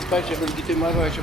Słuchajcie, żeby legitymował, się.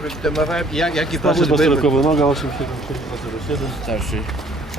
Jak, jaki Starszy powód był? posterunkowy noga 87407. Starszy.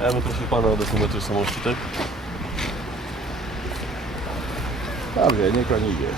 A ja bym prosił pana o dokument tożsamości, tak? Dobrze, niech pan idzie.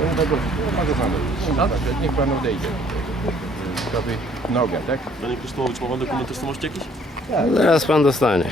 No dobrze, no może pan odejść. No dobrze, niech pan odejdzie. To by noga, tak? Panie Kryształowicz, ma pan dokument tożsamości jakiś? Zaraz pan dostanie.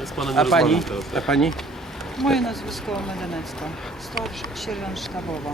Ja z panem A nie pani? rozmawiam teraz. A pani? Moje nazwisko Medenecka. Starszy sierżant sztabowa.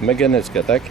Megenecka, tak?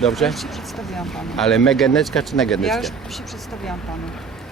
Dobrze? Ja się przedstawiłam panu. Ale Megenecka czy Ja Negenecka? już się przedstawiłam panu.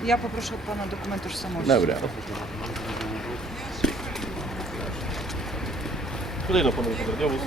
Ja poproszę od pana dokument tożsamości. Dobra. Kolejno panu radiowóz.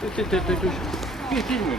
Ty, ty, ty, ty, ty, ty, filmuj.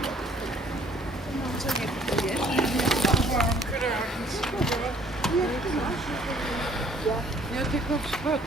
Ja tylko w spod.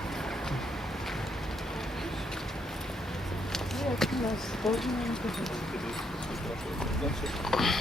Jak na spodnie,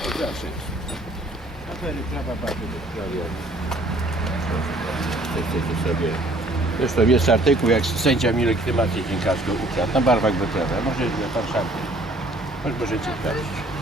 Od zawsze. Afery prawa bardzo sprawiają. Chcecie sobie. Zresztą jest artykuł, jak sędzia mi legitymację dziennikarską ukradł. Na barwach wyprawia. Może w Warszawie. Choć możecie sprawdzić.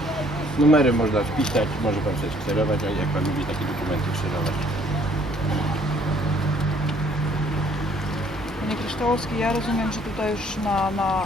Numery można wpisać, może pan coś sterować, a jak pan lubi takie dokumenty sterować. Panie Kryształowski, ja rozumiem, że tutaj już na, na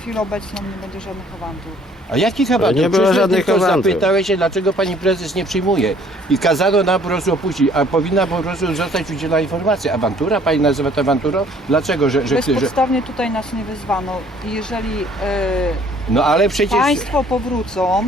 chwilę obecną nie będzie żadnych awantur. A jakich awantur? nie było Przecież żadnych tylko awantur. Zapytałeś się, dlaczego pani prezes nie przyjmuje. I kazano nam po prostu opuścić, a powinna po prostu zostać udzielona informacja. Awantura? Pani nazywa to awanturą? Dlaczego? Że, że, że, Bezpodstawnie tutaj nas nie wyzwano. I jeżeli e, no ale przecież... państwo powrócą,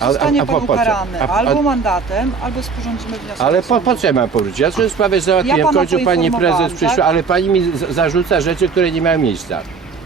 A- a- zostanie a po- pan po co? ukarany A- a- albo mandatem, albo sporządzimy wniosek Ale do po, sądu. po co ja mam powiedzieć? Ja sobie sprawę załatwiłem, Ja w pana końcu pani poinformowałam, prezes przyszła, tak? ale pani mi z- zarzuca rzeczy, które nie mają miejsca.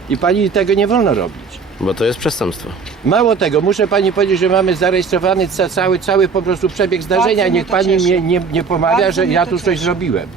I pani tego nie wolno robić. Bo to jest przestępstwo. Mało tego, muszę pani powiedzieć, że mamy zarejestrowany ca, cały, cały po prostu przebieg zdarzenia. Mnie Niech to pani cieszy. mnie nie, nie pomawia, Bardzo że mnie ja to tu coś cieszy. zrobiłem.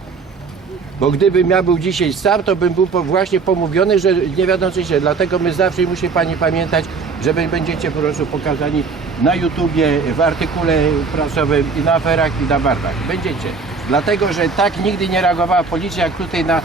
Bo gdybym ja był dzisiaj sam, to bym był po, właśnie pomówiony, że nie wiadomo co się. Dlatego my zawsze musi pani pamiętać, że wy będziecie po prostu pokazani na YouTubie, w artykule prasowym i na aferach i na barwach. Będziecie. Dlatego, że tak nigdy nie reagowała policja jak tutaj na,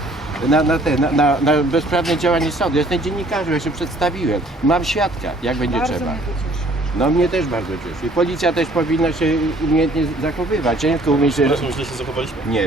na, na, te, na, na, na bezprawne działanie sądu. Jestem dziennikarzem, ja się przedstawiłem. Mam świadka, jak będzie Bardzo trzeba. No mnie też bardzo cieszy. I policja też powinna się umiejętnie zachowywać. Nie tylko umieć się... Przepraszam, źle się zachowaliśmy. Nie,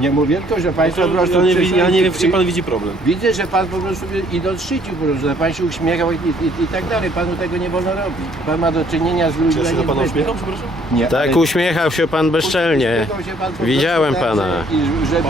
nie mówię tylko, że państwo po prostu... Ja nie, przyszli ja nie wiem, w czym pan widzi problem. Widzę, że pan po prostu idąc szczycił po prostu, że pan się uśmiechał i, i, i tak dalej. Panu tego nie wolno robić. Pan ma do czynienia z ludźmi... Czy ja się do nie pana z ludźmi. uśmiecham, przepraszam? Nie, Tak, uśmiechał się pan bezczelnie. uśmiechał się pan Widziałem pana. I, że,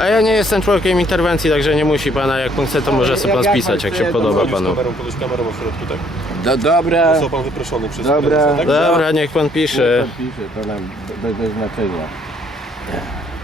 A ja nie jestem członkiem interwencji, także nie musi pana. Jak pan chce, to może sobie pan Jak spisać, jak się podoba Chodził z panu. kamerą, kogoś kamerą w środku, tak. Do, dobra... Został pan wyproszony przez Dobra. prezesa, tak? Dobra, niech pan pisze. Niech pan pisze, to nam bez, bez znaczenia.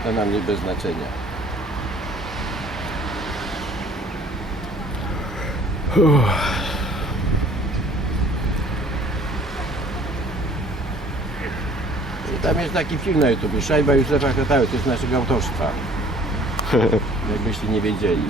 To nam nie bez znaczenia. Tam jest taki film na YouTube, Szajba Józefa Kotały, to jest naszego autorstwa. Jakbyście nie wiedzieli.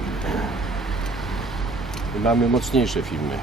Mamy mocniejsze filmy.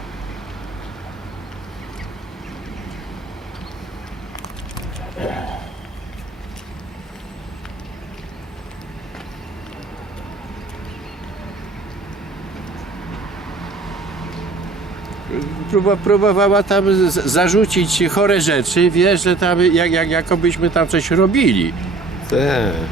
Próba, próbowała tam z- zarzucić chore rzeczy, wiesz, że tam jak, jak, jakobyśmy tam coś robili. Tak.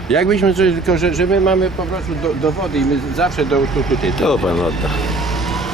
Jakbyśmy coś, tylko że, że my mamy po prostu do, dowody i my zawsze do, tutaj, To pan odda.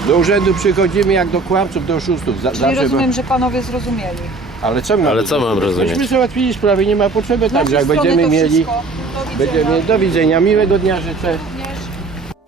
do urzędu przychodzimy jak do kłamców, do oszustów. Za, Czyli zawsze, rozumiem, że panowie zrozumieli. ale co my Ale mamy co mam rozumieć? Myśmy załatwili sprawę, nie ma potrzeby, Z także jak naszej strony będziemy to mieli, wszystko. Do widzenia. będziemy mieli, do widzenia, miłego dnia życzę.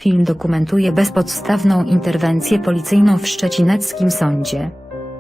Film dokumentuje bezpodstawną interwencję policyjną w szczecineckim sądzie.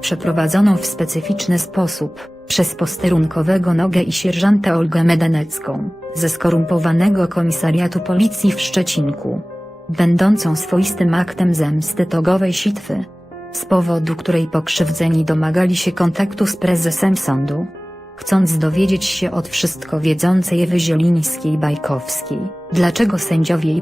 Przeprowadzoną w specyficzny sposób, przez posterunkowego Nogę i sierżanta Olgę Medanecką, ze skorumpowanego komisariatu policji w Szczecinku. Będącą swoistym aktem zemsty togowej sitwy. Z powodu której pokrzywdzeni domagali się kontaktu z prezesem sądu. Chcąc dowiedzieć się od wszystko wiedzącej Ewy Zielińskiej-Bajkowskiej, dlaczego sędziowie i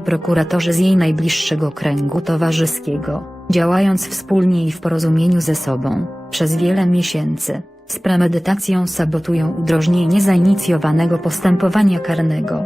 prokuratorzy z jej najbliższego kręgu towarzyskiego, działając wspólnie i w porozumieniu ze sobą, przez wiele miesięcy, z premedytacją sabotują udrożnienie zainicjowanego postępowania karnego.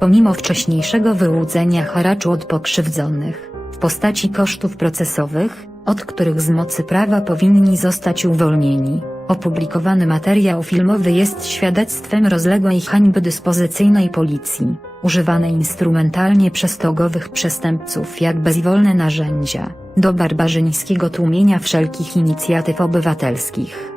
Pomimo wcześniejszego wyłudzenia haraczu od pokrzywdzonych, w postaci kosztów procesowych, od których z mocy prawa powinni zostać uwolnieni, opublikowany materiał filmowy jest świadectwem rozległej hańby dyspozycyjnej policji, używanej instrumentalnie przez togowych przestępców jak bezwolne narzędzia, do barbarzyńskiego tłumienia wszelkich inicjatyw obywatelskich,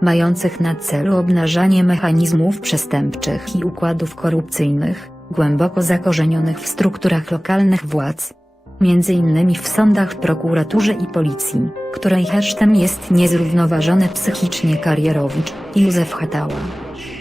mających na celu obnażanie mechanizmów przestępczych i układów korupcyjnych, głęboko zakorzenionych w strukturach lokalnych władz. Między innymi w sądach, prokuraturze i policji, której hesztem jest niezrównoważony psychicznie karierowicz, Józef Hatała.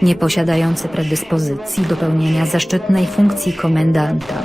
Nie posiadający predyspozycji do pełnienia zaszczytnej funkcji komendanta.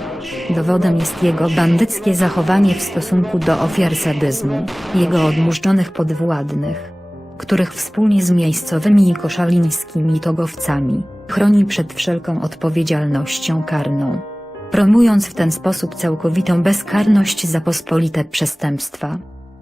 Dowodem jest jego bandyckie zachowanie w stosunku do ofiar sadyzmu, jego odmurzczonych podwładnych, których wspólnie z miejscowymi i koszalińskimi togowcami, chroni przed wszelką odpowiedzialnością karną promując w ten sposób całkowitą bezkarność za pospolite przestępstwa.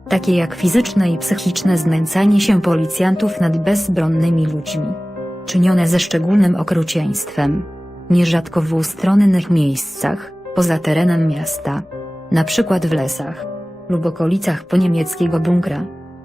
Takie jak fizyczne i psychiczne znęcanie się policjantów nad bezbronnymi ludźmi. Czynione ze szczególnym okrucieństwem. Nierzadko w ustronnych miejscach, poza terenem miasta. Na przykład w lesach. Lub okolicach poniemieckiego bunkra.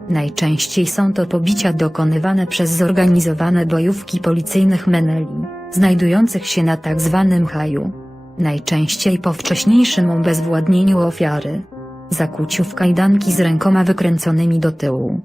Najczęściej są to pobicia dokonywane przez zorganizowane bojówki policyjnych meneli, znajdujących się na tzw. haju najczęściej po wcześniejszym obezwładnieniu ofiary. Zakuciu w kajdanki z rękoma wykręconymi do tyłu.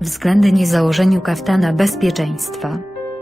Względy niezałożeniu kaftana bezpieczeństwa.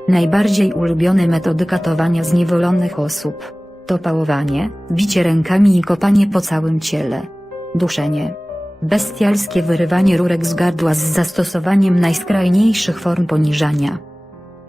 Najbardziej ulubione metody katowania zniewolonych osób. To pałowanie, bicie rękami i kopanie po całym ciele. Duszenie. Bestialskie wyrywanie rurek z gardła z zastosowaniem najskrajniejszych form poniżania.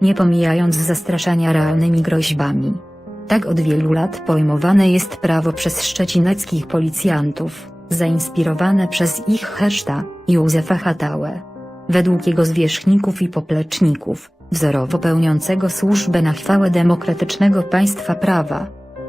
Nie pomijając zastraszania realnymi groźbami. Tak od wielu lat pojmowane jest prawo przez szczecineckich policjantów, zainspirowane przez ich herszta, Józefa Hatałę. Według jego zwierzchników i popleczników, wzorowo pełniącego służbę na chwałę demokratycznego państwa prawa.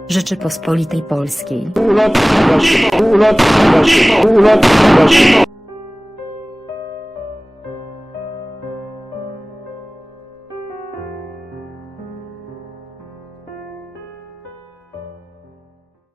Rzeczypospolitej Polskiej. Ulot, ulot, ulot, ulot,